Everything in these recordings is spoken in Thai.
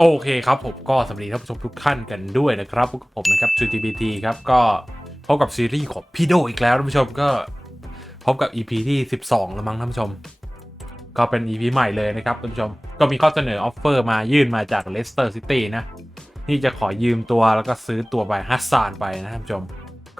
โอเคครับผมก็สวัสดีท่านผู้ชมทุกท่านกันด้วยนะครับพบกับผมนะครับ GTBT ครับก็พบกับซีรีส์ของพี่โดอีกแล้วท่านผู้ชมก็พบกับ EP ที่ 12 แล้วมั้งท่านผู้ชม ก็เป็น EP ใหม่เลยนะครับท่านผู้ชมก็มีข้อเสนอออฟเฟอร์มายื่นมาจากเลสเตอร์ซิตี้นะที่จะขอยืมตัวแล้วก็ซื้อตัวไปฮัสซานไปนะท่านผู้ชม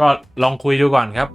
ก็ลองคุยดูก่อนครับ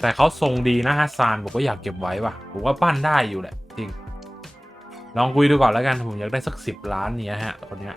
แต่เขาทรงดีนะฮัสซานบอกว่าอยากเก็บไว้ว่ะผมว่าปั้นได้อยู่แหละจริง ลองคุยดูก่อนแล้วกันผมอยากได้สักสิบล้านเนี้ยฮะคนเนี้ย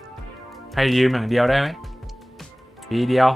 ให้ยืมอย่างเดียวได้ไหมปีเดียว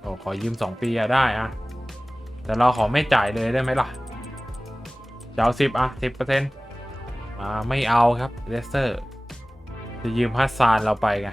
โอ้ขอยืมสองปีอะได้อะแต่เราขอไม่จ่ายเลยได้ไหมล่ะจะเอาสิบอะสิบเปอร์เซ็นต์อ่าไม่เอาครับเลสเตอร์ จะยืมฮัสซานเราไปไง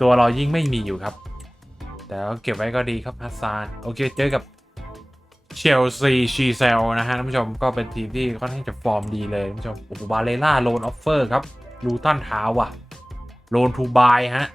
ตัวเรายิ่งไม่มีอยู่ครับ แต่ก็เก็บไว้ก็ดีครับฮัสซาน โอเคเจอกับ เชลซีชีเซลนะฮะท่านผู้ชมก็เป็นทีมที่ค่อนข้างจะฟอร์มดีเลยท่านผู้ชมโอ้โหบาเลล่าโลนออฟเฟอร์ครับลูตันทาว่ะโลนทูบายฮะ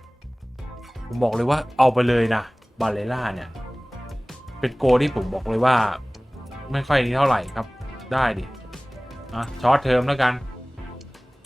ผมบอกเลยว่าเอาไปเลยนะบาเลล่าเนี่ย เป็นโกที่ผมบอกเลยว่า ไม่ค่อยนี้เท่าไหร่ครับ ได้ดิอะช็อตเทอมแล้วกัน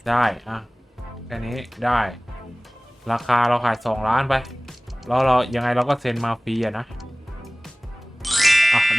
ได้อะแค่นี้ได้ ราคาเราขาย 2 ล้านไป แล้วเรายังไงเราก็เซ็นมาฟรีอะนะ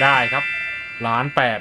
ได้ครับล้านแปด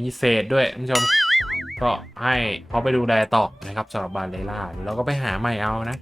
มีเศษด้วยท่านผู้ชม ก็ให้เขาไปดูแลต่อนะครับสำหรับบาเลล่าเดี๋ยวเราก็ไปหาใหม่เอานะ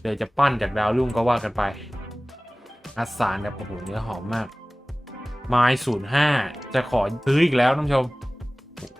เดี๋ยวจะปั้นจากดาวรุ่งก็ว่ากันไปอัสสารครับโอ้โหเนื้อหอมมาก ไม้ศูนย์ห้าจะขอซื้ออีกแล้วท่านผู้ชม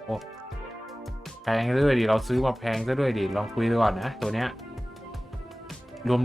โอ้แพงซะด้วยดิเราซื้อมาแพงซะด้วยดิลองคุยดูก่อนนะ ตัวเนี้ย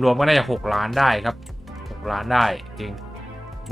รวมๆก็น่าจะหกล้านได้ครับหกล้านได้จริง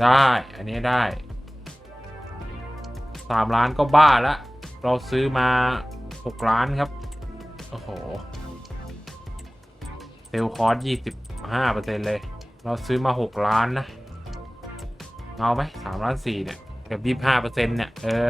ได้อันนี้ได้ สามล้านก็บ้าแล้วเราซื้อมาหกล้านครับ โอ้โห เซลคอร์สยี่สิบห้าเปอร์เซ็นเลย เราซื้อมาหกล้านนะ เอาไหมสามล้านสี่เนี่ยกือบยี่ห้าเปอร์เซ็นเนี่ย เออ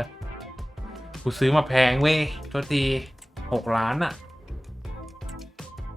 กูซื้อมาแพงเว้ยโทษทีหกล้านอะ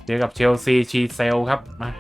เจอกับเชลซีชีเซลครับ มา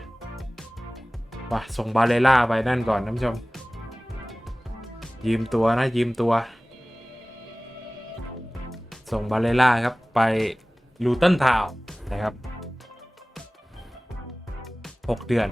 ว่ะส่งบาเลล่าไปนั่นก่อนท่านผู้ชม ยืมตัวนะ ยืมตัว ส่งบาเลล่าครับ ไปลูตันทาวนะครับ 6 เดือน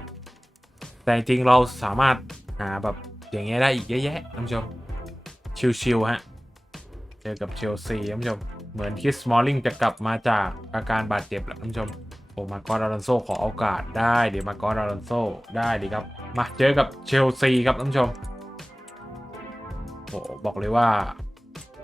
แต่จริงเราสามารถหาแบบอย่างเงี้ยได้อีกเยอะแยะท่านผู้ชม ชิวๆฮะ เจอกับเชลซีท่านผู้ชม เหมือนคิสมอลลิงจะกลับมาจากอาการบาดเจ็บแหละท่านผู้ชมโอ้มากอนอารันโซขอโอกาสได้เดี๋ยวมากอนอารันโซได้ดีครับ มาเจอกับเชลซีครับท่านผู้ชมโอ้บอกเลยว่า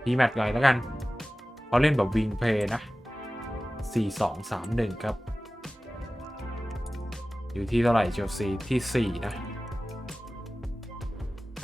พีแมตช์หน่อยแล้วกัน เขาเล่นแบบวิงเพย์นะ 4 2 3 1 ครับ อยู่ที่เท่าไหร่เชลซีที่ 4 นะ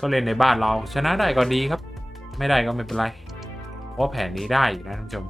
ก็เล่นในบ้านเราชนะได้ก็ดีครับ ไม่ได้ก็ไม่เป็นไร เพราะแผนนี้ได้อยู่นะท่านผู้ชม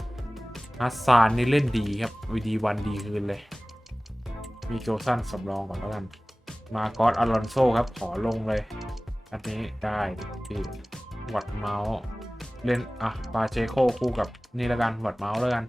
ฮัสซานนี่เล่นดีครับวีดีวันดีคืนเลย มีโจสันสำรองก่อนแล้วกัน มากอสอลอนโซครับ ขอลงเลย อันนี้ได้พี่วัดเมาส์ เล่น อะ ปาเชโคคู่กับนี่ล้วกันวัดเมาส์ล้วกัน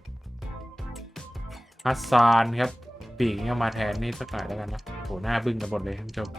ฮัสซานครับ ปีกเนี่ยมาแทนนี่สักหน่อยล้วกันนะโหหน้าบึ้งกันหมดเลยท่านผู้ชม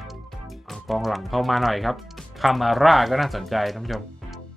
เอากองหลังเข้ามาหน่อยครับคามาร่าก็น่าสนใจท่านผู้ชม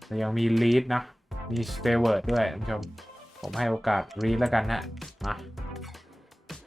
แต่ยังมีลีดนะ มีสเตเวิร์ดด้วยท่านผู้ชม ผมให้โอกาสรีดล้วกันฮะมา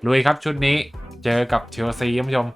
ลุยครับชุดนี้เจอกับเชลซีท่านผู้ชม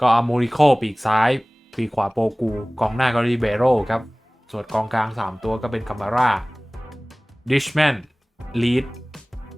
ก็อามูริโคปีกซ้าย ปีกขวาโปกูกองหน้าก็รีเบโรครับ ส่วนกองกลาง 3 ตัวก็เป็นคามาร่าดิชแมนลีด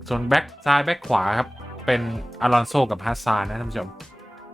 ส่วนแบ็กซ้ายแบ็กขวาครับ เป็นอลอนโซกับฮัสซานนะท่านผู้ชม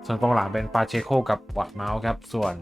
ส่วนกองหลังเป็นปาเชโคกับวัตเมาส์ครับ ส่วน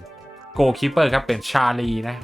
โกคีเปอร์ครับเป็นชาลีนะ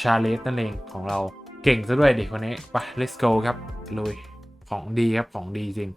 ชาเลสนั่นเองของเราเก่งซะด้วยเด็กคนนี้ไป let's go ครับลุยของดีครับของดีจริง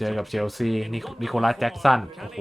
เจอกับเชลซีนินิโคลัสแจ็กสัน โอ้โห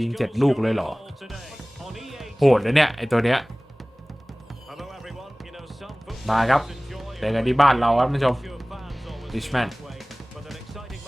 ยิงเจ็ดลูกเลยเหรอ โหดเลยเนี่ยไอตัวเนี้ยมาครับเจอกันที่บ้านเราครับท่านผู้ชมดิชแมน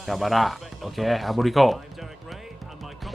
กาบาร่าโอเคอาบูริโก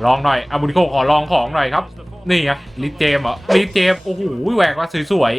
ลองหน่อยอาบูริโกขอลองของหน่อยครับ นี่ไงลิเจมเหรอลิเจมโอ้โหแหวกมาสวย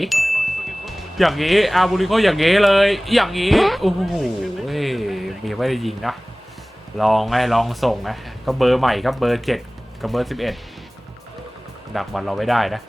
ๆอย่างนี้อาบูริโกอย่างนี้เลย อย่างนี้โอ้โหเฮ้ยมีไม่ได้ยิงนะลองไงลองส่งไงก็เบอร์ใหม่ครับเบอร์เจ็ดกับเบอร์สิบเอ็ด ดักบอลเราไว้ได้นะ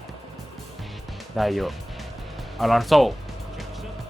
ได้อยู่อารอนโซ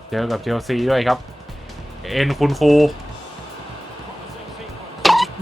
เจอกับเชลซีด้วยครับ เอ็นคุณครู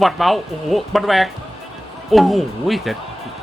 วัดเมาส์โอ้โหบันแวกโอ้โหจะ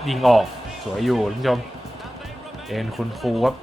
ยิงออกสวยอยู่ท่านผู้ชม เอ็นคุณครูครับ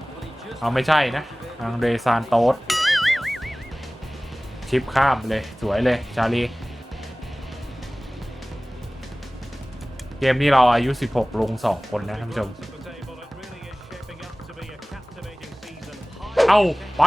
เอาไม่ใช่นะ อังเดรซานโตสชิปข้ามเลยสวยเลยชาลี เกมนี้เราอายุ 16 ลง 2 คนนะท่านผู้ชม เอาไป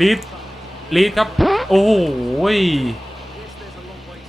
ลีดลีดครับ โอ้โห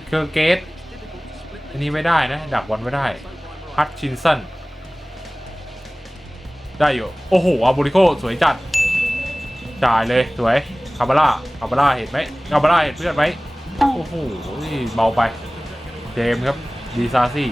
เคอร์เกต อันนี้ไม่ได้นะ ดักบอลไม่ได้ ฮัตชินสัน ได้อยู่ โอ้โหอาบูริโกสวยจัด จ่ายเลยสวยคาบาร่าคาบาร่าเห็นไหมคาบาร่าเห็นเพื่อนไหมโอ้โหเบาไป เจมครับ ดีซาซี่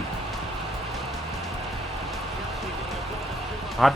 ฮัต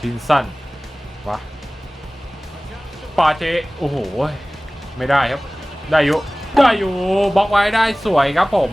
ชินสันวะปาเจโอ้โห ไม่ได้ครับ ได้อยู่ได้อยู่บล็อกไว้ได้สวยครับผม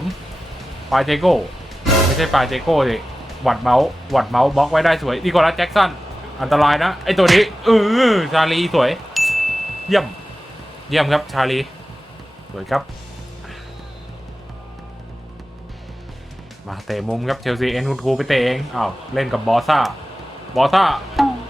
ปาเจโก้ไม่ใช่ปาเจโก้สิหวัดเมาส์หวัดเมาส์บล็อกไว้ได้สวยดีกว่าแจ็คสันอันตรายนะไอตัวนี้เออชาลีสวย เยี่ยม เยี่ยมครับชาลี สวยครับ มาเตะมุมครับเชลซีเอ็นคุณครูไปเตะเองอ้าวเล่นกับบอซ่าบอซ่า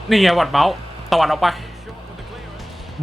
นี่ไงวัดเมาส์ตะวันออกไป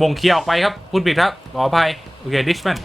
มงเคลียร์ออกไปครับพูดผิดครับขออภัยโอเคดิชแมน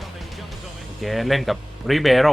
โอเคเล่นกับริเบโร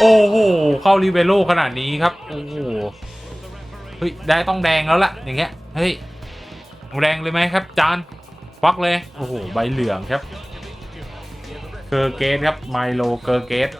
โอ้โหเข้าริเบโรขนาดนี้ครับโอ้โหเฮ้ยได้ต้องแดงแล้วล่ะอย่างเงี้ยเฮ้ยแดงเลยไหมครับ จานฟักเลยโอ้โหใบเหลืองครับเกอร์เกตครับไมโลเกอร์เกต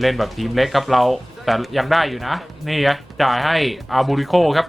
เล่นแบบทีมเล็กครับเรา แต่ยังได้อยู่นะ นี่ไงจ่ายให้อาบูริโคครับ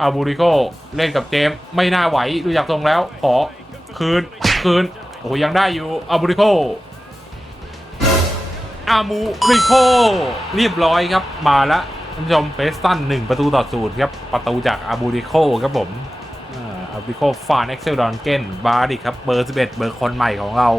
อาบูริโคเล่นกับเจมส์ไม่น่าไหวดูจากทรงแล้ว ขอคืนคืนโอ้ยังได้อยู่อาบูริโคอามูริโคเรียบร้อยครับมาล้วท่านผู้ชมเฟสตันหนึ่งประตูต่อศูนย์ครับ ประตูจากอาบูริโคครับผมอาบูริโคฟานเอ็กเซลดอนเกนบาร์ดิครับเบอร์11เบอร์คนใหม่ของเรา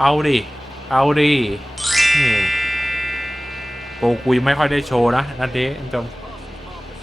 เอาดิ เอาดิ นี่โปกุยไม่ค่อยได้โชว์นะนันนี้ท่านผู้ชม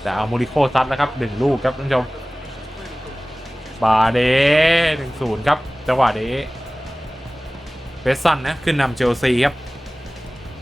แต่อามูริโคซัดแล้วครับหนึ่งลูกครับท่านผู้ชมบาเดหนึ่งศูนย์ครับจังหวะนี้เฟสซันนะขึ้นนำเชลซีครับ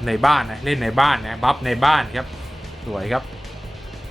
ในบ้านนะเล่นในบ้านนะบัฟในบ้านครับ สวยครับ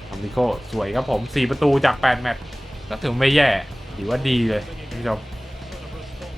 อามิโคสวยครับผม 4 ประตูจาก 8 แมตช์ก็ถือไม่แย่ถือว่าดีเลยท่านผู้ชม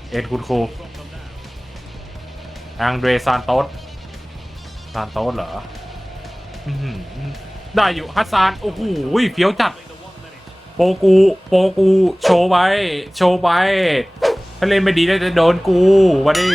เอ็ดคุณครูอังเดรซานโตส ซานโตสเหรออื้อหือได้อยู่ฮัสซาน โอ้โหเฟี้ยวจัด โปกู โปกู โชว์ไว้โชว์ไว้ถ้าเล่นไม่ดีได้จะโดนกูวะดิ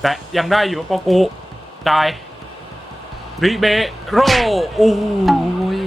แต่ยังได้อยู่โปกูจ่ายริเบโรโอ้ย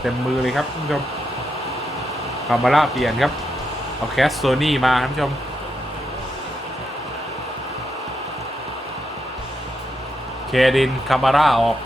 เต็มมือเลยครับท่านผู้ชมคามาร่าเปลี่ยนครับ เอาแคสโซนี่มาท่านผู้ชม ดินคามาร่าออก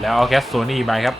แล้วเอาแคสโซนี่ไปครับ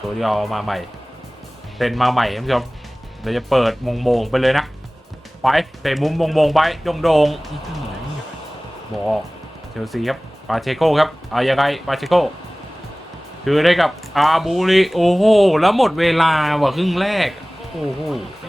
ตัวที่เอามาใหม่เป็นมาใหม่ท่านผู้ชมเดี๋ยวจะเปิดมงมงไปเลยนะ ไปเตะมุมมงมงไปโดงโดงบอกเชลซีครับปาเชโกครับเอายังไงปาเชโกคือได้กับอาบูริโอ้โหแล้วหมดเวลาว่ะครึ่งแรกโอ้โห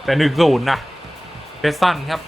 แต่หนึ่งศูนย์นะเฟสซันครับ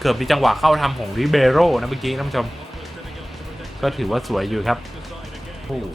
เกือบมีจังหวะเข้าทำของริเบโรนะเมื่อกี้ท่านผู้ชม ก็ถือว่าสวยอยู่ครับโอ้โห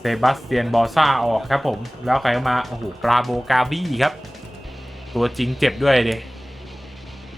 เซบาสเตียนบอซ่าออกครับผม แล้วใครมา โอ้โหกราโบกาบี้ครับ ตัวจริงเจ็บด้วยเด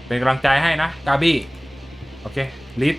เป็นกำลังใจให้นะ กาบี้ โอเค ลิส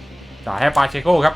จ่ายให้ปาเชโกครับ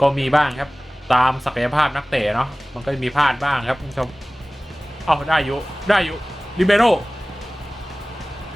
ก็มีบ้างครับ ตามศักยภาพนักเตะเนาะ มันก็จะมีพลาดบ้างครับคุณผู้ชม เอาได้อยู่ ได้อยู่ริเบโร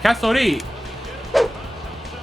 แคสโซรี่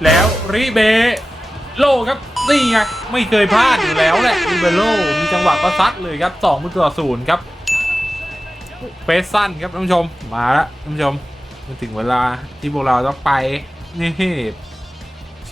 แล้วริเบ โลครับ นี่ไง ไม่เคยพลาดอยู่แล้วแหละริเบโลมีจังหวะก็ซัดเลยครับ2ประตูต่อศูนย์ครับเฟสสั้นครับท่านผู้ชมมาแล้วท่านผู้ชมมาถึงเวลาที่พวกเราต้องไปนี่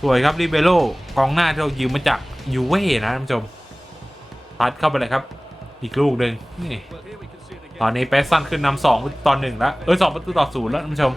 สวยครับริเบโลกองหน้าที่เรายืมมาจากยูเว่นะท่านผู้ชมพัดเข้าไปเลยครับ อีกลูกหนึ่งนี่ ตอนนี้เฟสสั้นขึ้นนำสองตอนหนึ่งแล้วเออสองประตูต่อศูนย์แล้วท่านผู้ชม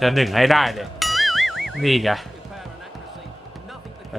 จะหนึ่งให้ได้เลย นี่ไง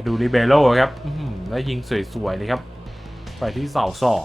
ดูริเบโร่ครับแล้วยิงสวยๆเลยครับ ไปที่เสาสอง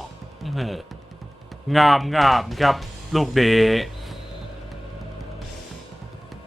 งามงามครับ ลูกเด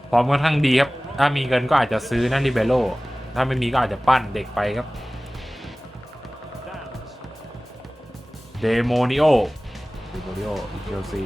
พร้อมค่อนข้างดีครับ ถ้ามีเงินก็อาจจะซื้อนะลิเบโรถ้าไม่มีก็อาจจะปั้นเด็กไปครับเดโมนิโอเดโมนิโอเชลซี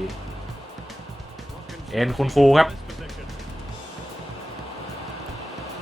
เอ็นคุณครูครับ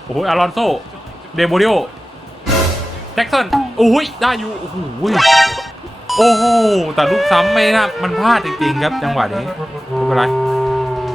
โอ้โหอารอนโซ เดโมนิโอ แจ็คสันโอ้ยได้อยู่โอ้โหโอ้โหแต่ลูกซ้ำไม่นะมันพลาดจริงๆครับจังหวะนี้ไม่เป็นไร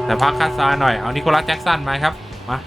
แต่พักคาซาหน่อยเอานิโคลัสแจ็คสันมาครับมา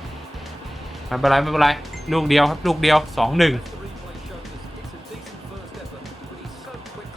ไม่เป็นไรไม่เป็นไรลูกเดียวครับลูกเดียวสองหนึ่ง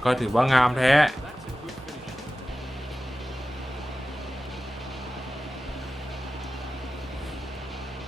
ก็ถือว่างามแท้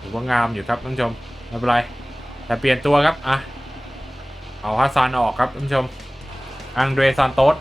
ถือว่างามอยู่ครับท่านผู้ชมไม่เป็นไรแต่เปลี่ยนตัวครับอะ เอาฮัสซานออกครับท่านผู้ชม อังเดรซานโตส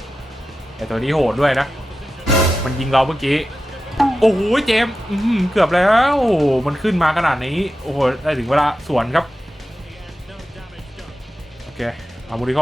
ไอตัวนี้โหดด้วยนะ มันยิงเราเมื่อกี้ โอ้โหเจมอื้อหือเกือบแล้วโอ้มันขึ้นมาขนาดนี้ โอ้โห ได้ถึงเวลาสวนครับ โอเค อามูริโก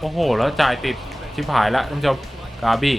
โอ้โห แล้วจ่ายติด ชิบหายแล้วท่านผู้ชม กาบี้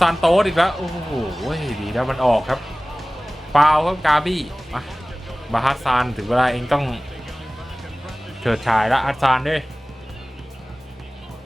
ซานโตสอีกแล้ว โอ้โหดีแล้วมันออกครับฟาวครับกาบี้มา บาฮัสซานถึงเวลาเองต้องเฉิดฉายล้วอัสซานด้วย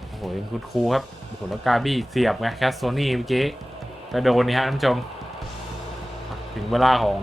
โอ้โหยังคุณครูครับโอ้โหแล้วกาบี้เสียบไงแคสโซนี่เมื่อกี้กระโดนนี่ฮะท่านผู้ชม ถึงเวลาของ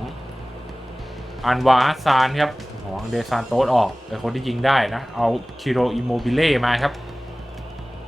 อันวาฮัสซานครับของเดซานโตสออกเป็นคนที่ยิงได้นะ เอาคิโรอิโมบิเล่มาครับ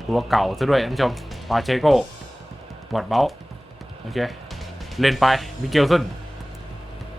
ตัวเก่าซะด้วยท่านผู้ชมปาเชโกวัดเบ้าโอเค เล่นไปมิเกลสัน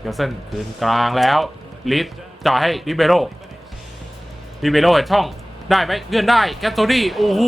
เกลสันคืนกลางแล้วลิสจ่ายให้ลิเบโรลิเบโรเห็นช่องได้ไหมเลื่อนได้แคทโซดี้โอ้โห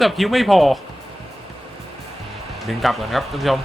แต่ผิวไม่พอดึงกลับก่อนครับท่านผู้ชม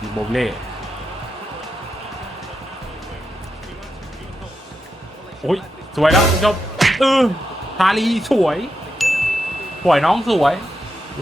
อีโบเล่โอ้ยสวยแล้วท่านผู้ชมเออทารีสวยปล่อยน้องสวย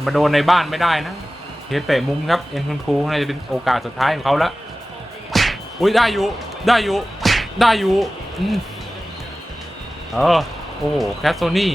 มาโดนในบ้านไม่ได้นะเฮเตะมุมครับ เอ็นคุณครูน่าจะเป็นโอกาสสุดท้ายของเขาแล้วอุ้ยได้อยู่ ได้อยู่ ได้อยู่อืมเออ โอ้โหแคสโซนี่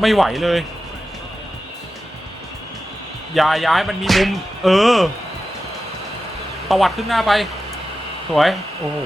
ไม่ไหวเลย อย่าย้ายมันมีมุม เออ ตวัดขึ้นหน้าไป สวย โอ้โห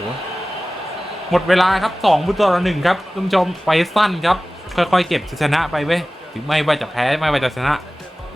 หมดเวลาครับสองบุตรต่อหนึ่งครับท่านผู้ชมไปสั้นครับ ค่อยๆ เก็บชนะไปเว้ย ถึงไม่ว่าจะแพ้ไม่ว่าจะชนะ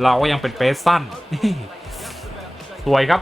เราก็ยังเป็นเฟสสั้น สวยครับ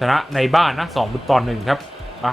ชนะในบ้านนะสองบุตรต่อหนึ่งครับไป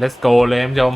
let's go เลยท่านผู้ชม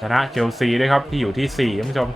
ชนะเชลซีด้วยครับ ที่อยู่ที่สี่ท่านผู้ชม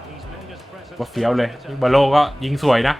ว่าเฟี้ยวเลยบาโลก็ยิงสวยนะ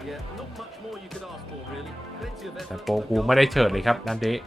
แต่โปกูไม่ได้เฉิดเลยครับนันเดะ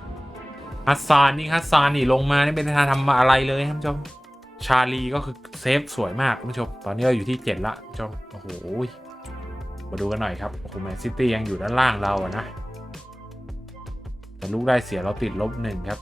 ฮัสซานนี่ฮัสซานนี่ลงมานี่เป็นทางทำอะไรเลยท่านผู้ชม ชาลีก็คือเซฟสวยมากท่านผู้ชม ตอนนี้เราอยู่ที่ 7 ละท่านผู้ชม โอ้โห มาดูกันหน่อยครับโอ้โหแมนซิตี้ยังอยู่ด้านล่างเราอะนะแต่ลูกได้เสียเราติดลบหนึ่งครับ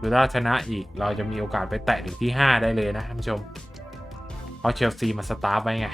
คือถ้าชนะอีกเราจะมีโอกาสไปแตะถึงที่ 5 ได้เลยนะท่านผู้ชม เพราะเชลซีมาสตาร์ไว้ไง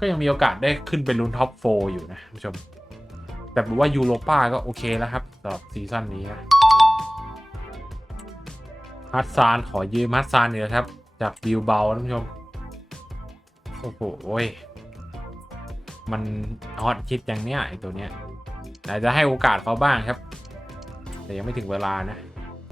ก็ยังมีโอกาสได้ขึ้นไปลุ้นท็อปโฟอยู่นะท่านผู้ชม แต่บอกว่ายูโรป้าก็โอเคแล้วครับสำหรับซีซั่นนี้นะฮัตซานขอยืมฮัตซานเนี่อยนะครับ จากบิลเบาท่านผู้ชม โอ้โหโอ้ยมันฮอตคิดอย่างเนี้ยไอตัวเนี้ยอาจจะให้โอกาสเขาบ้างครับ แต่ยังไม่ถึงเวลานะ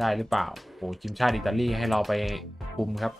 ได้หรือเปล่าโอ้ทีมชาติอิตาลีให้เราไปคุมครับ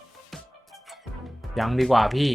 ยังดีกว่าพี่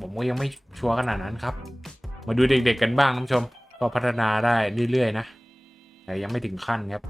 ผมก็ยังไม่ชัวร์ขนาดนั้นครับ มาดูเด็กๆกันบ้างท่านผู้ชม ก็พัฒนาได้เรื่อยๆนะ แต่ยังไม่ถึงขั้นครับ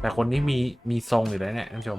แต่คนนี้มีมีทรงอยู่แล้วเนี่ยท่านผู้ชม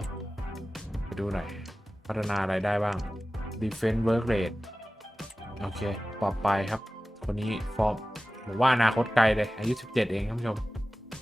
ไปดูหน่อย พัฒนาอะไรได้บ้าง defense work rate โอเคปรับไปครับ คนนี้ฟอร์มผมว่าอนาคตไกลเลย อายุ 17 เองท่านผู้ชม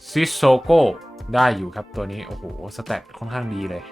ซิโซโก ได้อยู่ครับตัวนี้ โอ้โห สแตทค่อนข้างดีเลย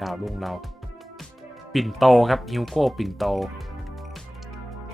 ดาวรุ่งเรา ปิ่นโตครับฮิวโก้ปิ่นโต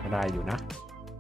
ก็ได้อยู่นะ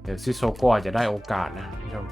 เดี๋ยวซิโซโกอาจจะได้โอกาสนะท่านผู้ชม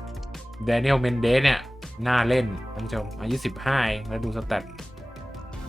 เดนิเอลเมนเดสเนี่ย น่าเล่นท่านผู้ชมอายุ 15 เอง แล้วดูสแตท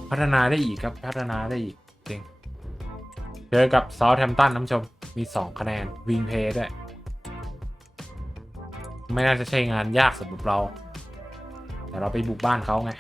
พัฒนาได้อีกครับ พัฒนาได้อีกจริงเจอกับซา t แ a มตันท่านผู้ชมมี 2 คะแนนวิงเพย์ด้วยไม่น่าจะใช่งานยากสำหรับเรา แต่เราไปบุกบ้านเขาไง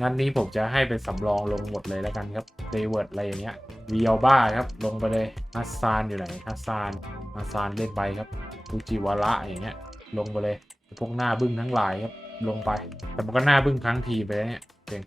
งั้นนี้ผมจะให้เป็นสำรองลงหมดเลยแล้วกันครับเดเวิร์ดอะไรอย่างเงี้ยวีอบ้าครับลงไปเลยฮัสซานอยู่ไหนฮัสซานฮัสซานเล่นไปครับฟูจิวาระอย่างเงี้ยลงไปเลยพวกหน้าบึ้งทั้งหลายครับลงไป แต่มันก็หน้าบึ้งครั้งทีไปเนี่ยเก่ง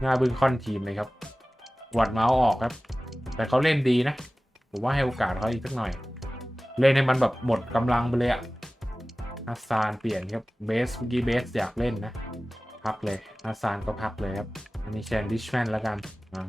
หน้าบึ้งค่อนทีมเลยครับหวัดเมาส์ออกครับ แต่เขาเล่นดีนะ ผมว่าให้โอกาสเขาอีกสักหน่อย เล่นให้มันแบบหมดกำลังไปเลยอะ ฮัสซานเปลี่ยนครับเบสเมื่อกี้เบสอยากเล่นนะ พักเลยฮัสซานก็พักเลยครับ อันนี้แชนดิชแมนแล้วกัน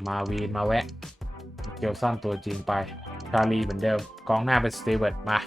มาวีนมาแวะ เกลซันตัวจริงไปชาลีเหมือนเดิมกองหน้าเป็นสตีเวิร์ดมา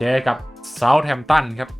เจอกับเซาท์แฮมตันครับ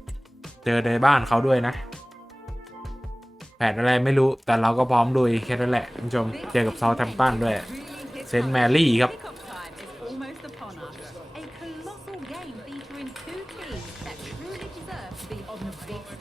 เจอในบ้านเขาด้วยนะ แผนอะไรไม่รู้แต่เราก็พร้อมลุยแค่นั้นแหละคุณผู้ชมเจอกับเซาท์แฮมตันด้วยเซนต์แมรี่ครับ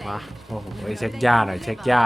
มาโอ้โหเช็คย่าหน่อยเช็คย่า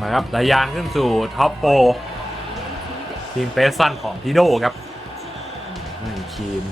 มาครับดายานขึ้นสู่ท็อปโปรทีมเปสันของพีโดครับหนึ่งทีม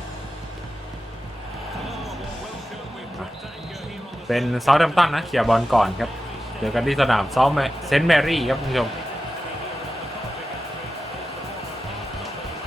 เป็นเซาท์แฮมป์ตันนะเคลียบอลก่อนครับ เจอกันที่สนามซอมเซนต์แมรี่ครับคุณผู้ชม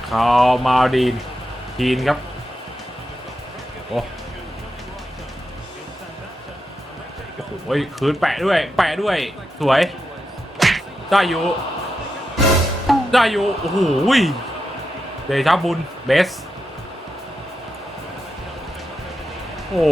คาร์มาดีนทีนครับ โอ้โอ้โหคืนแปะด้วย แปะด้วย สวย ได้อยู่ ได้อยู่ โอ้โหเดชาบุญ เบส โอ้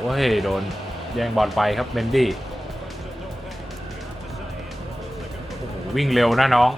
โหโดน แย่งบอลไปครับเบนดี้ โอ้โห วิ่งเร็วนะน้อง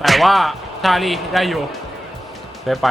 แต่ว่าชาลีได้อยู่ เซฟไป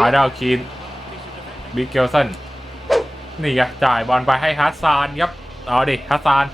อาดาวคีนบิ๊กเกลสันนี่ไงจ่ายบอลไปให้ฮัสซานครับเอาดิฮัสซาน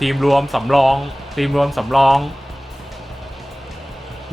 ทีมรวมสำรอง ทีมรวมสำรอง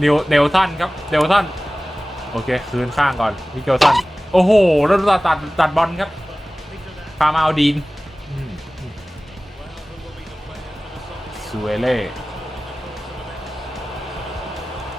นิวเนลทันครับเนลทันโอเค คืนข้างก่อนมิเกลทันโอ้โหแล้วตัดตัดตัดบอลครับพามาเอาดีนอืมซูเอเล่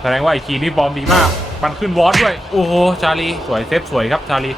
แสดงว่าไอคีนี่บอมดีมาก มันขึ้นวอตด้วย โอ้โห ชาลี สวยเซฟสวยครับชาลี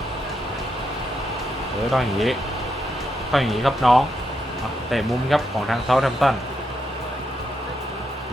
เออต้องอย่างนี้ ต้องอย่างนี้ครับน้องอะเตะมุมครับของทางเซาท์แฮมป์ตัน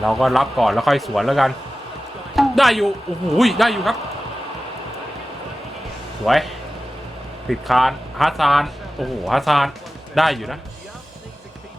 เราก็รับก่อนแล้วค่อยสวนแล้วกัน ได้อยู่ โอ้โห ได้อยู่ครับ สวย ติดคานฮัสซาน โอ้โหฮัสซาน ได้อยู่นะ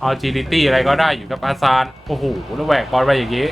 เอาจีดิตี้อะไรก็ได้อยู่ครับฮัสซาน โอ้โห แล้วแหวกบอลไปอย่างนี้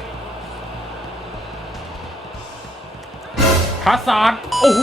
ฮัสซานโอ้โห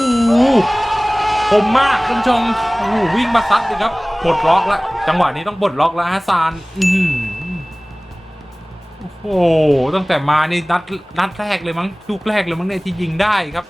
ผมมากคุณผู้ชมโอ้โหวิ่งมาซัดเลยครับปลดล็อกแล้วจังหวะนี้ต้องปลดล็อกแล้วฮัสซานอืโอ้โหตั้งแต่มานี่นัดนัดแรกเลยมั้งลูกแรกเลยมั้งเนี่ยที่ยิงได้ครับ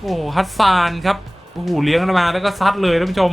โอ้โหฮัสซานครับโอ้โหเลี้ยงมาแล้วก็ซัดเลยท่านผู้ชม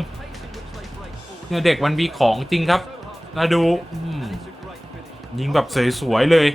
เนี่ยเด็กมันมีของจริงครับมาดูยิงแบบสวยๆเลย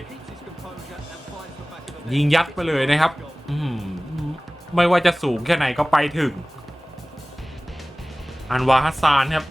ยิงยัดไปเลยนะครับ อืม ไม่ว่าจะสูงแค่ไหนก็ไปถึง อันวาฮัสซานครับ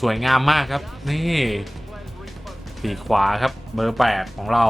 สวยงามมากครับ นี่ปีขวาครับ เบอร์ 8 ของเรา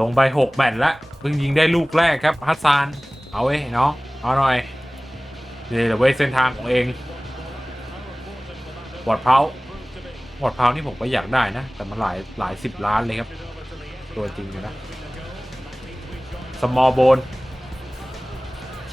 ลงไป 6แมตแล้วเพิ่งยิงได้ลูกแรกครับฮัสซาน เอาเว้ยน้องเอาหน่อยนี่เดี๋ยวเว้ยเส้นทางของเองบอดเพาบอดเพานี่ผมก็อยากได้นะ แต่มันหลายหลายสิบล้านเลยครับ ตัวจริงอยู่นะ สมอลโบน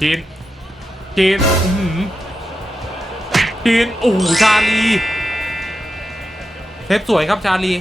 ชีนชีนอื้อหือจีนโอ้โหชาลีเทปสวยครับชาลี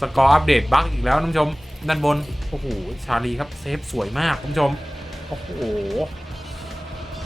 สกอร์อัปเดตบั๊กอีกแล้วท่านผู้ชมด้านบน โอ้โห ชาลีครับ เซฟสวยมากท่านผู้ชม โอ้โห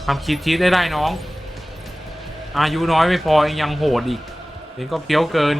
ทำคิดชีตได้ได้น้อง อายุน้อยไม่พอยังโหดอีกเองก็เพี้ยวเกิน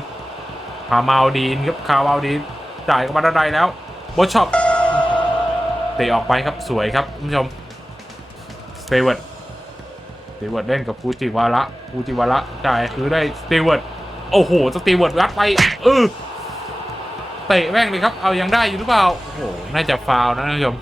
คามาลดีนครับคามาลดีน จ่ายกับมาไดแล้วบอชช็อป เตะออกไปครับสวยครับท่านผู้ชมสเตเวิร์ดสเตเวิร์ดเล่นกับฟูจิวาระฟูจิวาระจ่ายคือได้สเตเวิร์ดโอ้โหสเตเวิร์ดรัดไปเออเตะแม่งเลยครับ เอายังได้อยู่หรือเปล่า โอ้โห น่าจะฟาวนะท่านผู้ชม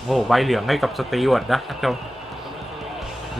โอ้โห ใบเหลืองให้กับสตีเวิร์ดนะท่านผู้ชม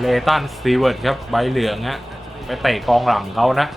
เลตันสตีเวิร์ดครับ ใบเหลืองฮะ ไปเตะกองหลังเขานะ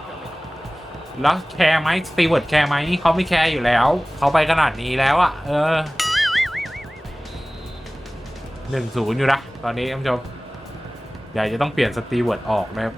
แล้วแคร์ไหมสตีเวิร์ดแคร์ไหมเขาไม่แคร์อยู่แล้ว เขาไปขนาดนี้แล้วอะเออ หนึ่งศูนย์อยู่นะ ตอนนี้ท่านผู้ชมใหญ่จะต้องเปลี่ยนสตีเวิร์ดออกนะครับ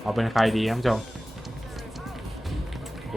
เอาเป็นใครดีท่านผู้ชม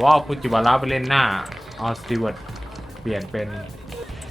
ว่าเอาฟูจิวาระไปเล่นหน้าเอาสตีเวิร์ดเปลี่ยนเป็น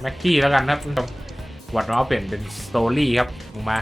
แม็กกี้แล้วกันครับท่านผู้ชมวัดน้องเปลี่ยนเป็นสโตรี่ครับลงมา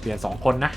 เปลี่ยนสองคนนะ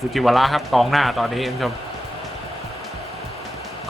ฟูจิวาระครับกองหน้าตอนนี้ท่านผู้ชม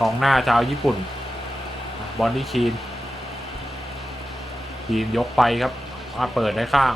กองหน้าชาวญี่ปุ่นบอลที่คีน คีนยกไปครับมาเปิดได้ข้าง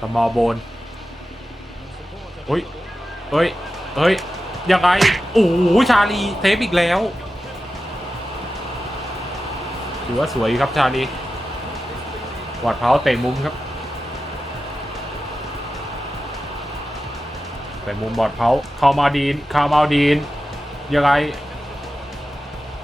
สมอโบนเฮ้ยเฮ้ยเฮ้ยยังไงโอ้โหชาลีเทปอีกแล้วถือว่าสวยครับชาลีวอดเพาเตะมุมครับเตะมุมบอดเพาคามาดีนคามาดีนยังไง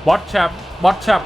บอสแชปบอสแชป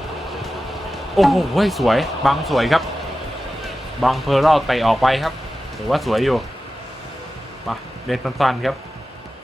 โอ้โหสวยบังสวยครับ บังเพอร์เรลเตะออกไปครับถือว่าสวยอยู่มาเล่นสั้นๆครับ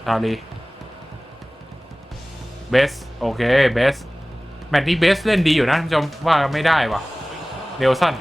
ชาลีเบสโอเคเบสแมตช์นี้เบสเล่นดีอยู่นะท่านผู้ชมว่าไม่ได้วะเนลสัน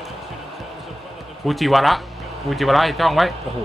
ฟูจิวาระฟูจิวาระจ้องไว้ โอ้โห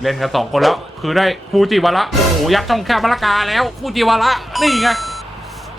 เล่นกันสองคนแล้ว คือได้ฟูจิวาระโอ้โห ยักษ์ช่องแคบมะละกาแล้วฟูจิวาระนี่ไง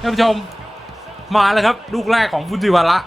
ท่านผู้ชม มาแล้วครับ ลูกแรกของฟูจิวาระ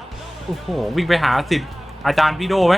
โอ้โหวิ่งไปหาสิทธิ์อาจารย์พี่โดไหม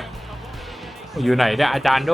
อยู่ไหนเนี่ยอาจารย์โด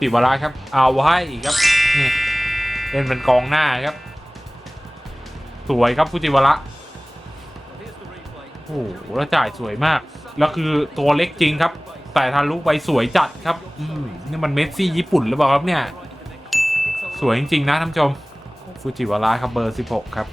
จิวาระครับ เอาไว้ครับนี่เล่นเป็นกองหน้าครับ สวยครับฟูจิวาระโอ้โหแล้วจ่ายสวยมาก แล้วคือตัวเล็กจริงครับ แต่ทะลุไปสวยจัดครับอืมนี่มันเมสซี่ญี่ปุ่นหรือเปล่าครับเนี่ย สวยจริงๆนะท่านผู้ชม ฟูจิวาระครับเบอร์ 16 ครับ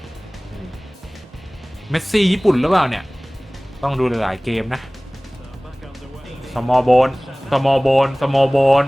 เมสซี่ญี่ปุ่นหรือเปล่าเนี่ย ต้องดูหลายๆเกมนะสมอลโบนสมอลโบนสมอลโบน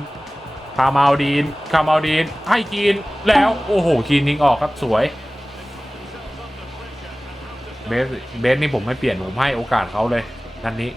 คามาลดีนคามาลดีน ให้กีนแล้วโอ้โหคีนยิงออกครับสวยเบสเบสนี่ผมไม่เปลี่ยนผมให้โอกาสเขาเลยนันนี้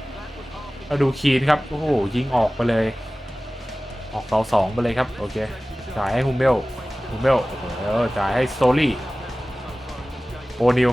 มาดูคีนครับโอ้โหยิงออกไปเลย ออกเสาสองไปเลยครับโอเคจ่ายให้ฮุมเบลฮุมเบลโอ้โหจ่ายให้โตลี่โอนิว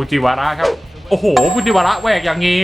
ฟูจิวาระครับ โอ้โหฟูจิวาระแหวกอย่างนี้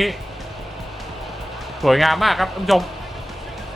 สวยงามมากครับท่านผู้ชม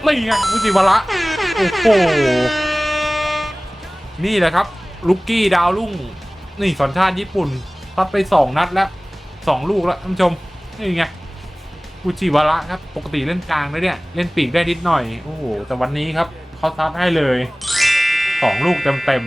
นี่ไงฟูจิวาระโอ้โหนี่แหละครับลุกกี้ดาวรุ่งนี่สัญชาติญี่ปุ่นตัดไปสองนัดแล้วสองลูกแล้วท่านผู้ชมนี่ไงฟูจิวาระครับ ปกติเล่นกลางนะเนี่ยเล่นปีกได้นิดหน่อยโอ้โหแต่วันนี้ครับเขาซัดให้เลยสองลูกเต็ม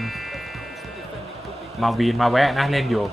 ๆมาวีนมาแวะนะเล่นอยู่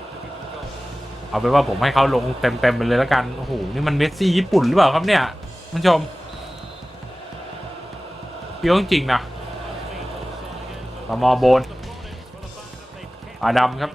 เอาเป็นว่าผมให้เขาลงเต็มๆไปเลยแล้วกัน โอ้โห นี่มันเมสซี่ญี่ปุ่นหรือเปล่าครับเนี่ยท่านผู้ชมเปี้ยวจริงนะตมอโบนอาดัมครับ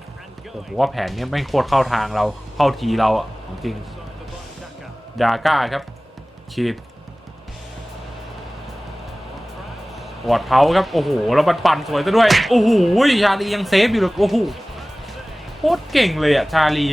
โอ้โหว่าแผนนี้ไม่โคตรเข้าทางเราเข้าทีเราอะของจริง ดาก้าครับชีดวอดเผาครับ โอ้โห แล้วมันปั่นสวยซะด้วย โอ้โห ชาลียังเซฟอยู่เลยโอ้โหโคตรเก่งเลยอะ ชาลี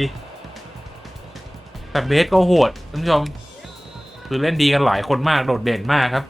แต่เบสก็โหดท่านผู้ชม คือเล่นดีกันหลายคนมากโดดเด่นมากครับ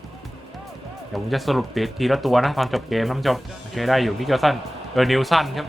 เดี๋ยวผมจะสรุปเบสทีละตัวนะตอนจบเกมท่านผู้ชมโอเคได้อยู่มิเกลสันเออนิวสันครับ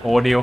โอนิว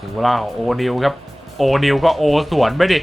ถึงเวลาของโอนิวครับโอนิวก็โอสวนไปดิ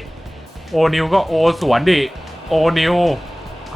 โอนิวก็โอสวนดิโอนิว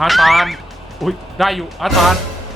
อาตานอุ้ยได้อยู่อาตาน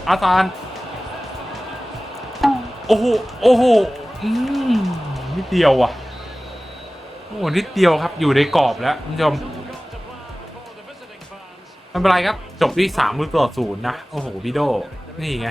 อาตานโอ้โหโอ้โหอืมนิดเดียวอะ โอ้โหนิดเดียวครับอยู่ในกรอบแล้วคุณผู้ชมไม่เป็นไรครับ จบที่สามมือต่อศูนย์นะ โอ้โหพี่โด นี่ไง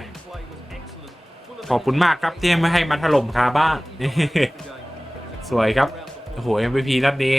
ขอบคุณมากครับที่ไม่ให้มาถล่มคาบ้างนี่สวยครับ โอ้โห MVP นัดนี้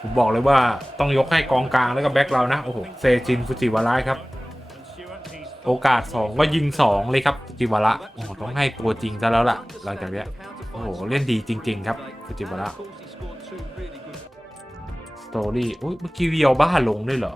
ผมบอกเลยว่าต้องยกให้กองกลางแล้วก็แบ็คเรานะ โอ้โห เซจิน ฟูจิวาระครับ โอกาส 2 ก็ยิง 2 เลยครับ ฟูจิวาระโอ้โห ต้องให้ตัวจริงซะแล้วล่ะ หลังจากเนี้ย โอ้โห เล่นดีจริง ๆ ครับฟูจิบาระสตอรี่อุ้ยเมื่อกี้เวียวบ้าลงด้วยเหรอ